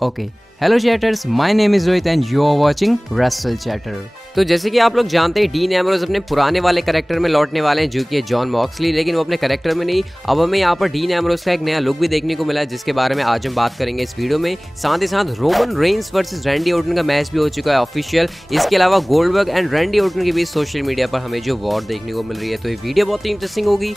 Okay, hello chatters, my name is Rohit and you are watching Russell Chatter. तो जैसे कि आप लोग जानते हैं डीन एमरोज अपने पुराने वाले करेक्टर में लौटने वाले हैं, जो कि है जॉन मॉक्सली लेकिन वो अपने करेक्टर में नहीं। अब हमें यहाँ पर डीन एमरोज का एक नया लुक भी देखने को मिला है, जिसके बारे में आज हम बात करेंगे इस वीडियो में। साथ ही साथ Roman Reigns versus Randy Orton का मैच भी हो चुका है ऑफिशियल इसके अलावा गोल्डबर्ग एंड रैंडी ओटन के बीच सोशल मीडिया पर हमें जो वॉर देखने को मिल रही है तो ये वीडियो बहुत ही इंटरेस्टिंग होगी।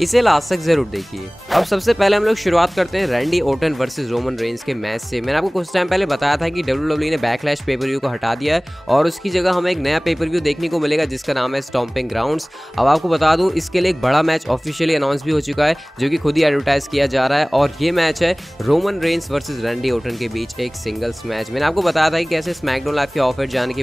इसे लास्ट तक ज़रूर देखिए। अब सबसे पहले हम लोग शुरुआत करते हैं Randy Orton versus Roman Reigns के मैच से। मैंने आपको कुछ टाइम पहले बताया था कि डब्ल्यू e ने बैकलैश पेपर को हटा दिया है, और उसकी जगह हमें एक नया पेपर व्यू देखने को मिलेगा, जिसका नाम है स्टॉम्पिंग ग्राउंड्स अब आपको बता दूँ, इसके लिए एक बड़ा मैच ऑफिशियली अनाउंस भी हो चुका है, जो कि खुद ही एडवर्टाइज किया जा रहा है, और ये मैच है Roman Reigns versus Randy Orton के बीच एक सिंगल्स मैच मैंने आपको बताया था कि कैसे स्मैकडाउन लाइव के ऑफ़र जाने के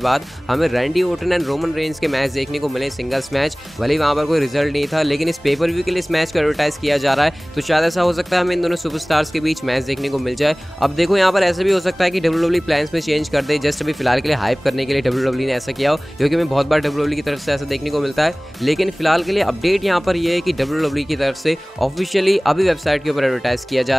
बाद हमें Randy Orton and Roman Reigns के मैच देखने को मिले सिंगल्स मैच भले वहाँ पर कोई रिज़ल्ट नहीं था, लेकिन इस पेपर व्यू के लिए इस मैच को एडवर्टाइज किया जा रहा है। तो शायद ऐसा हो सकता है हमें इन दोनों सुपरस्टार्स के बीच मैच देखने को मिल जाए। अब देखो, यहाँ पर ऐसा भी हो सकता है कि डब्ल्यू प्लान में चेंज कर दे जस्ट अभी फ़िलहाल के लिए हाइप करने के लिए डब्ल्यू ने ऐसा किया हो। क्योंकि मैं बहुत बार WWE की तरफ़ से ऐसा देखने को मिलता है। लेकिन फ़िलहाल के लिए अपडेट यहाँ पर यह है कि डब्ल्यू e की तरफ़ से ऑफिशियली अभी वेबसाइट के ऊपर एडवर्टाइज किया जा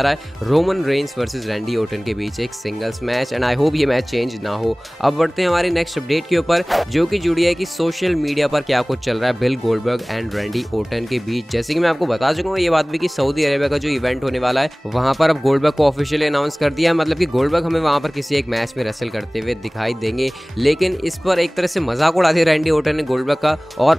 रहा है Roman Reigns versus Randy Orton के बीच एक singles match and I hope ये मैच चेंज ना हो। अब बढ़ते हैं हमारे नेक्स्ट अपडेट के ऊपर, जो कि जुड़ी है कि सोशल मीडिया पर क्या कुछ चल रहा है Bill Goldberg and Randy Orton के बीच। जैसे कि मैं आपको बता चुका हूँ, ये बात भी कि सऊदी अरेबिया का जो इवेंट होने वाला है, वहाँ पर अब गोल्डबर्ग को ऑफिशियली अनाउंस कर दिया मतलब कि गोल्डबर्ग हमें वहाँ पर किसी एक मैच में रसल करते हुए दिखाई देंगे। लेकिन इस पर एक तरह से मज़ाक उड़ा दिया रैंडी ओटन ने गोल्डबर्ग का, और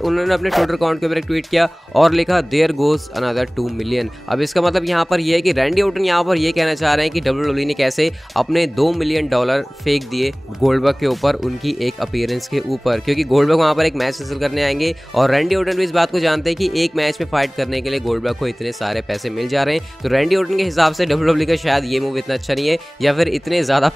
उन्होंने अपने ट्विटर अकाउंट के ऊपर एक ट्वीट किया और लिखा there goes another two million अब इसका मतलब यहाँ पर यह है कि रैंडी ओटन यहाँ पर यह कहना चाह रहे हैं कि डब्ल्यू ने कैसे अपने दो मिलियन डॉलर फेंक दिए गोल्डबर्ग के ऊपर उनकी एक अपीयरेंस के ऊपर, क्योंकि गोल्डबर्ग वहाँ पर एक मैच हासिल करने आएँगे, और रैंडी ओटन भी इस बात को जानते हैं कि एक मैच में फाइट करने के लिए गोल्डबर्ग को इतने सारे पैसे मिल जा रहे हैं। तो रैंडी ओटन के हिसाब से डब्ल्यू e का शायद ये मूव इतना अच्छा नहीं है, या फिर इतने ज़्यादा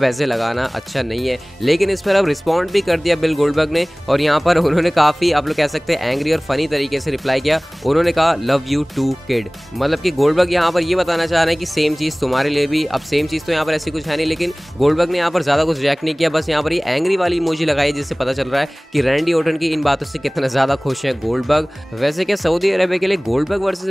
पैसे लगाना अच्छा नहीं है। लेकिन इस पर अब रिस्पॉन्ड भी कर दिया बिल गोल्डबर्ग ने और यहाँ पर उन्होंने काफ़ी, आप लोग कह सकते हैं एंग्री और फनी तरीके से रिप्लाई किया। उन्होंने कहा लव यू टू किड मतलब कि गोल्डबर्ग यहाँ पर ये बताना चाह रहे हैं कि सेम चीज़ तुम्हारे लिए भी, अब सेम चीज़ तो यहाँ पर ऐसी कुछ है नहीं, लेकिन गोल्डबर्ग ने यहाँ पर ज़्यादा कुछ रिएक्ट नहीं किया। बस यहाँ पर ये एंग्री वाली इमोजी लगाई, जिससे पता चल रहा है कि रैंडी ओटन की इन बातों से कितना ज़्यादा खुश है गोल्डबर्ग वैसे क्या सऊदी अरेबिया के लिए गोल्डबर्ग वर्सेज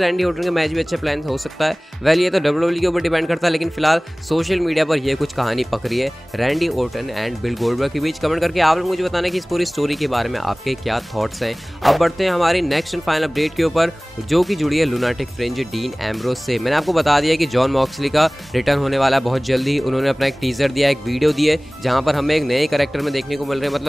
रैंडी ओटन का मैच भी अच्छा प्लान हो सकता है? वेल ये तो डब्ल्यू e के ऊपर डिपेंड करता है, लेकिन फ़िलहाल सोशल मीडिया पर यह कुछ कहानी पकड़ी है। Randy Orton and Bill Goldberg के बीच कमेंट करके आप लोग मुझे बताना कि इस पूरी स्टोरी के बारे में आपके क्या थॉट्स हैं? अब बढ़ते हैं हमारी नेक्स्ट एंड फाइनल अपडेट के ऊपर, जो कि जुड़ी है लुनाटिक फ्रेंज डीन एम्ब्रोस से। मैंने आपको बता दिया कि जॉन मॉक्सली का रिटर्न होने वाला है बहुत जल्दी उन्होंने अपना एक टीजर दिया, एक वीडियो दिए जहाँ पर हमें एक नए करेक्टर में देखने को मिल रहे हैं। मतलब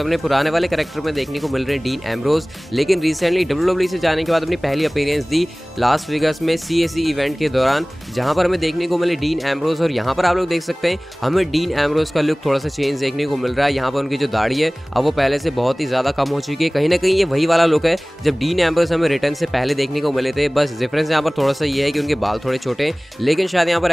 अपने पुराने वाले करेक्टर में देखने को मिल रहे हैं डीन एम्ब्रोस लेकिन रिसेंटली डब्ल्यू से जाने के बाद अपनी पहली अपीयरेंस दी लास्ट फिगर्स में सी इवेंट के दौरान, जहाँ पर हमें देखने को मिले डीन एम्ब्रोस और यहाँ पर आप लोग देख सकते हैं, हमें डीन एम्ब्रोस का लुक थोड़ा सा चेंज देखने को मिल रहा है। यहाँ पर उनकी जो दाढ़ी है, अब वो पहले से बहुत ही ज़्यादा कम हो चुकी है। कहीं ना कहीं ये वही वाला लुक है, जब डीन एम्ब्रोस हमें रिटर्न से पहले देखने को मिले थे, बस डिफरेंस यहाँ पर थोड़ा सा ये है कि उनके बाल थोड़े छोटे हैं, लेकिन शायद यहाँ पर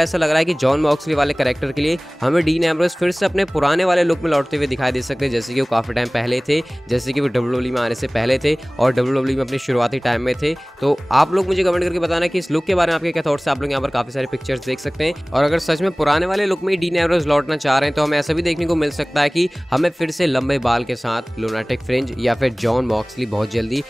ऐसा लग रहा है कि जॉन मॉक्सली वाले करेक्टर के लिए हमें डीन एम्ब्रोस फिर से अपने पुराने वाले लुक में लौटते हुए दिखाई दे सकते हैं, जैसे कि वो काफ़ी टाइम पहले थे, जैसे कि वो डब्ल्यू e में आने से पहले थे और डब्ल्यू e में अपने शुरुआती टाइम में थे। तो आप लोग मुझे कमेंट करके बताना कि इस लुक के बारे में आपके क्या थॉट्स आप लोग यहाँ पर काफ़ी सारे पिक्चर्स देख सकते हैं। और अगर सच में पुराने वाले लुक में डीन एम्ब्रोस लौटना चाह रहे हैं तो हमें ऐसा भी देखने को मिल सकता है कि हमें फिर से लंबे बाल के साथ लोनाटिक फ्रिंज या फिर जॉन मॉक्सली बहुत जल्दी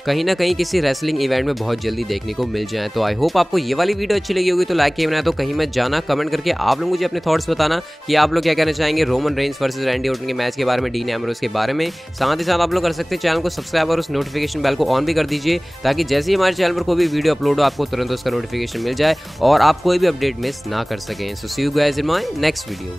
कहीं ना कहीं किसी रेसलिंग इवेंट में बहुत जल्दी देखने को मिल जाए। तो आई होप आपको ये वाली वीडियो अच्छी लगी होगी तो लाइक किए बनाया तो कहीं मत जाना। कमेंट करके आप लोग मुझे अपने थॉट्स बताना कि आप लोग क्या कहना चाहेंगे Roman Reigns versus Randy Orton के मैच के बारे में डीन एमरोस के बारे में। साथ ही साथ आप लोग कर सकते हैं चैनल को सब्सक्राइब और उस नोटिफिकेशन बेल को ऑन भी कर दीजिए, ताकि जैसे ही हमारे चैनल पर कोई भी वीडियो अपलोड हो, आपको तुरंत उसका नोटिफिकेशन मिल जाए और आप कोई भी अपडेट मिस ना कर सकें। So see you guys in my next video